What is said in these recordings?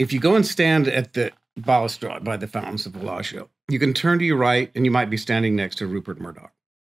if you go and stand at the balustrade by the fountains of Bellagio, you can turn to your right and you might be standing next to Rupert Murdoch.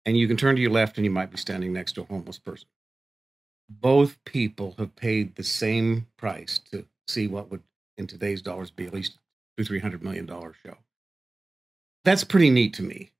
And you can turn to your left and you might be standing next to a homeless person. Both people have paid the same price to see what would, in today's dollars, be at least two, three hundred million dollar show. That's pretty neat to me.